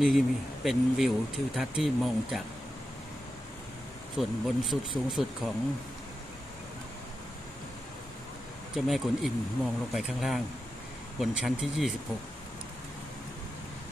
นี่เป็นวิวทิวทัศน์ที่มองจาก ส่วนบนสุดสูงสุดของเจ้าแม่กวนอิมมองลงไปข้างล่าง บนชั้นที่ 26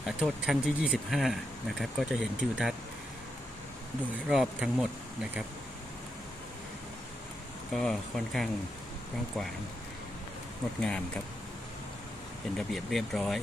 ขอโทษชั้นที่ 25 นะครับ ก็จะเห็นทิวทัศน์โดยรอบทั้งหมดนะครับ ก็ค่อนข้างกว้างขวางงดงามครับ เป็นระเบียบเรียบร้อย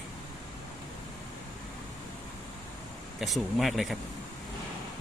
แต่สูงมากเลยครับ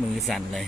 มือสั่นเลย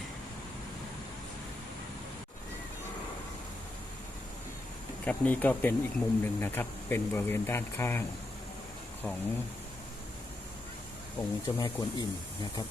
ครับนี่ก็เป็นอีกมุมหนึ่งนะครับ เป็นบริเวณด้านข้างขององค์เจ้าแม่กวนอิมนะครับ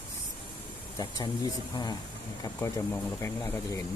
จากชั้น 25 นะครับ ก็จะมองลงไปข้างล่างก็จะเห็น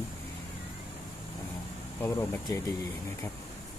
พระบรมเจดีย์นะครับ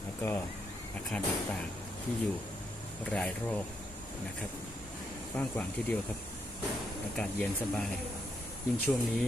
แล้วก็อาคารต่างๆที่อยู่รายรอบนะครับกว้างขวางทีเดียวครับ อากาศเย็นสบาย ยิ่งช่วงนี้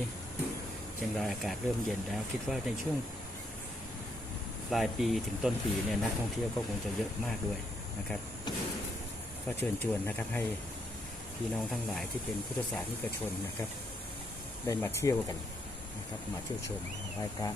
เชียงรายอากาศเริ่มเย็นแล้ว คิดว่าในช่วงปลายปีถึงต้นปีเนี่ยนักท่องเที่ยวก็คงจะเยอะมากด้วยนะครับ ก็เชิญชวนนะครับให้พี่น้องทั้งหลายที่เป็นพุทธศาสนิกชนนะครับ ได้มาเที่ยวกันนะครับ มาเที่ยวชมไหว้พระ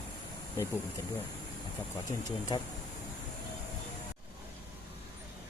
ในบุญกันด้วยนะครับขอเชิญชวนครับ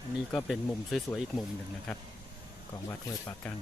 อันนี้ก็เป็นมุมสวยๆอีกมุมหนึ่งนะครับ ของวัดห้วยปากั้ง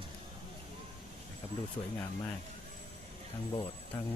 นะครับดูสวยงามมาก ทั้งโบสถ์ทั้ง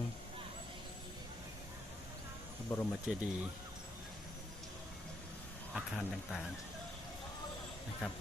พระบรมเจดีย์อาคารต่างๆนะครับ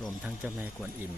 รวมทั้งเจ้าแม่กวนอิม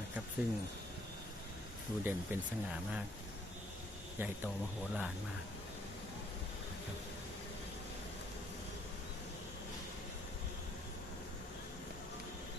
นะครับ ซึ่งดูเด่นเป็นสง่ามาก ใหญ่โตมโหฬารมาก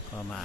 ก็มา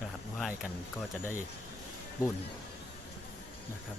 กราบไหว้กันก็จะได้ บุญนะครับ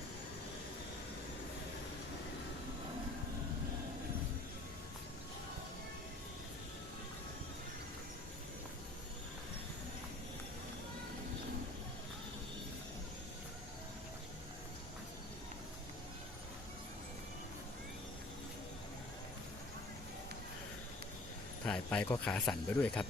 ถ่ายไปก็ขาสั่นไปด้วยครับ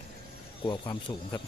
กลัวความสูงครับ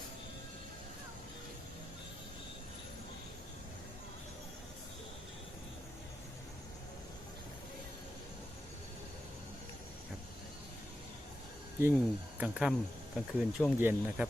ยิ่งกลางค่ำกลางคืนช่วงเย็นนะครับ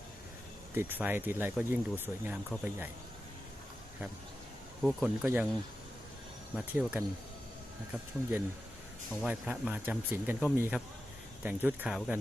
ติดไฟติดอะไรก็ยิ่งดูสวยงามเข้าไปใหญ่ครับ ผู้คนก็ยังมาเที่ยวกันนะครับ ช่วงเย็นมาไหว้พระมาจำศีลกันก็มีครับ แต่งชุดขาวกัน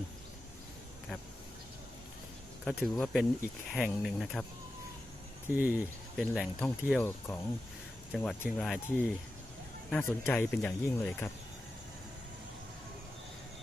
ครับ ก็ถือว่าเป็นอีกแห่งหนึ่งนะครับ ที่เป็นแหล่งท่องเที่ยวของจังหวัดเชียงรายที่น่าสนใจเป็นอย่างยิ่งเลยครับ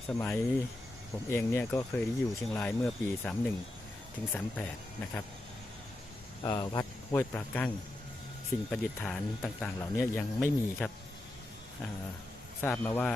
สมัย ผมเองเนี่ยก็เคยได้อยู่เชียงรายเมื่อปี 31 ถึง 38 นะครับวัดห้วยปลากั้งสิ่งประดิษฐานต่างๆ เหล่านี้ยังไม่มีครับทราบมาว่า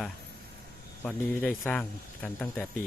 วันนี้ได้สร้างกันตั้งแต่ปี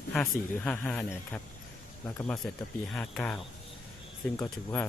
54 หรือ 55 เนี่ยนะครับ แล้วก็มาเสร็จตอปี 59 ซึ่งก็ถือว่า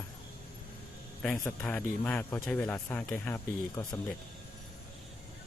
แรงศรัทธาดีมาก เพราะใช้เวลาสร้างแค่ 5 ปีก็สำเร็จ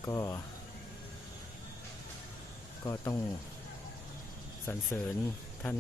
ก็ ก็ต้อง สรรเสริญท่าน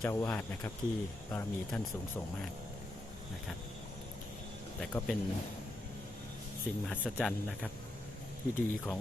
เจ้าวาดนะครับที่บารมีท่านสูงส่งมากนะครับ แต่ก็เป็นสิ่งมหัศจรรย์นะครับ ที่ดีของ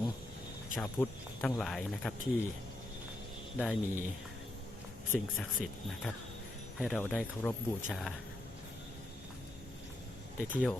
ชาวพุทธทั้งหลายนะครับที่ได้มีสิ่งศักดิ์สิทธิ์นะครับ ให้เราได้เคารพบบูชา ได้เที่ยว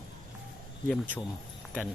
เยี่ยมชมกัน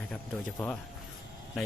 นะครับ โดยเฉพาะใน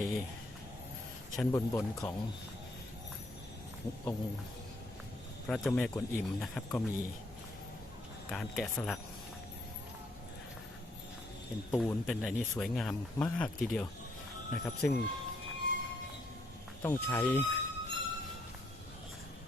ชั้นบนบนๆของ องค์พระเจ้าแม่กวนอิมนะครับ ก็มีการแกะสลัก เป็นปูนเป็นอะไรนี่สวยงามมากทีเดียวนะครับ ซึ่งต้องใช้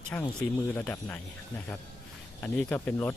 ช่างฝีมือระดับไหนนะครับ อันนี้ก็เป็นรถ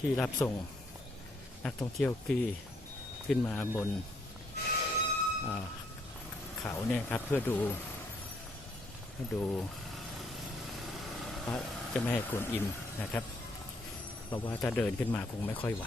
ที่รับส่งนักท่องเที่ยวที่ขึ้นมาบนเขาเนี่ยครับเพื่อดูเพื่อดู พระเจ้าแม่กวนอิมนะครับ เพราะว่าถ้าเดินขึ้นมาคงไม่ค่อยไหว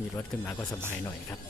มีรถขึ้นมาก็สบายหน่อยครับ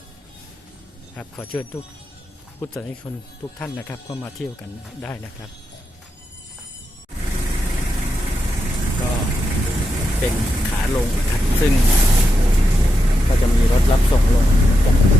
ครับขอเชิญทุกพุทธศาสนิกชนทุกท่านนะครับ ก็มาเที่ยวกันได้นะครับ ก็เป็นขาลงนะครับ ซึ่งก็จะมีรถรับส่งลงเหมือนกั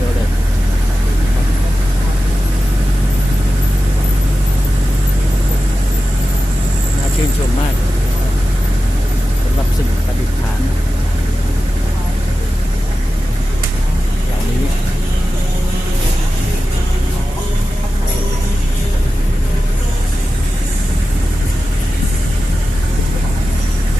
有点